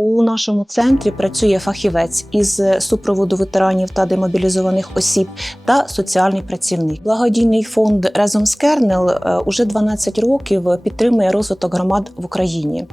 У нашому центрі працює фахівець із супроводу ветеранів та демобілізованих осіб та соціальний працівник. Благодійний фонд разом з Кернел е, уже 12 років підтримує розвиток громад в Україні.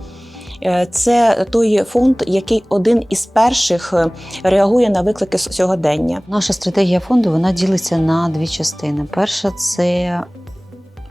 Е, Це той фонд, який один із перших е, реагує на виклики сьогодення. Наша стратегія фонду вона ділиться на дві частини. Перша це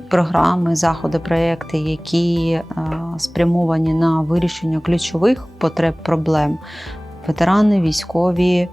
програми, заходи, проекти, які е, спрямовані на вирішення ключових потреб проблем. Ветерани, військові, е,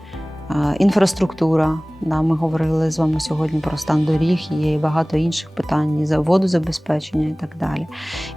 інфраструктура. Да, ми говорили з вами сьогодні про стан доріг, є і багато інших питань, за водозабезпечення і так далі.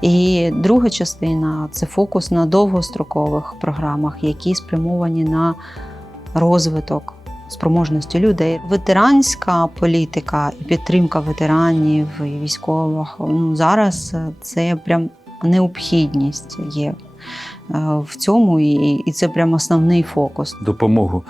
І друга частина це фокус на довгострокових програмах, які спрямовані на розвиток спроможності людей. Ветеранська політика і підтримка ветеранів і військових ну зараз це прям необхідність є е, в цьому, і, і це прям основний фокус. допомогу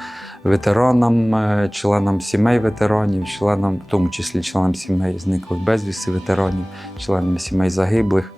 ветеранам, е, членам сімей ветеранів, членам, в тому числі членам сімей зниклих безвісти ветеранів, членам сімей загиблих.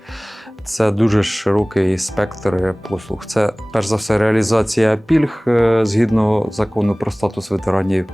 Це дуже широкий спектр послуг. Це перш за все реалізація пільг е, згідно закону про статус ветеранів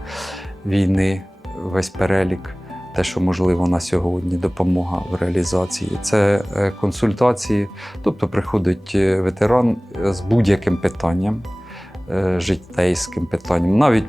війни, весь перелік, те, що можливо на сьогодні, допомога в реалізації. Це е, консультації, тобто приходить е, ветеран з будь-яким питанням житейським питанням. Навіть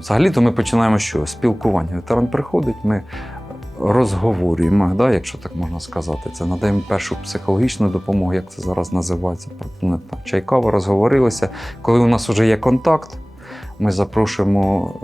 взагалі-то ми починаємо що? Спілкування. Ветеран приходить, ми розговорюємо, да, якщо так можна сказати. Це надаємо першу психологічну допомогу, як це зараз називається. Ну, Чайкаво розговорилися. Коли у нас вже є контакт, ми запрошуємо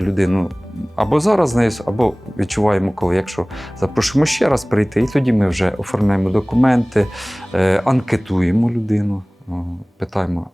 е, людину або зараз нею, або відчуваємо, коли якщо запрошуємо ще раз прийти, і тоді ми вже оформляємо документи, е, анкетуємо людину, е, питаємо,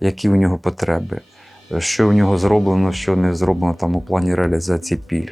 які у нього потреби, що у нього зроблено, що не зроблено там у плані реалізації пільг,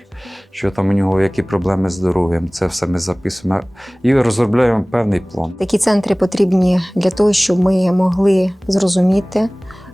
що там у нього які проблеми з здоров'ям. Це все ми записуємо і розробляємо певний план. Такі центри потрібні для того, щоб ми могли зрозуміти,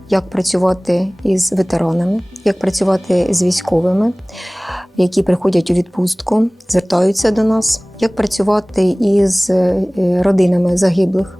як працювати із ветеранами, як працювати з військовими, які приходять у відпустку, звертаються до нас, як працювати із е, родинами загиблих,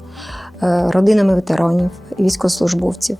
родинами ветеранів, військовослужбовців.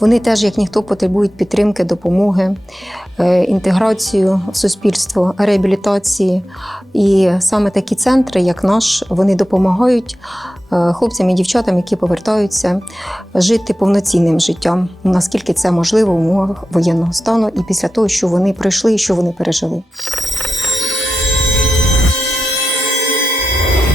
Вони теж, як ніхто, потребують підтримки, допомоги, е, інтеграцію в суспільство, реабілітації. І саме такі центри, як наш, вони допомагають е, хлопцям і дівчатам, які повертаються, жити повноцінним життям, наскільки це можливо в умовах воєнного стану і після того, що вони пройшли і що вони пережили.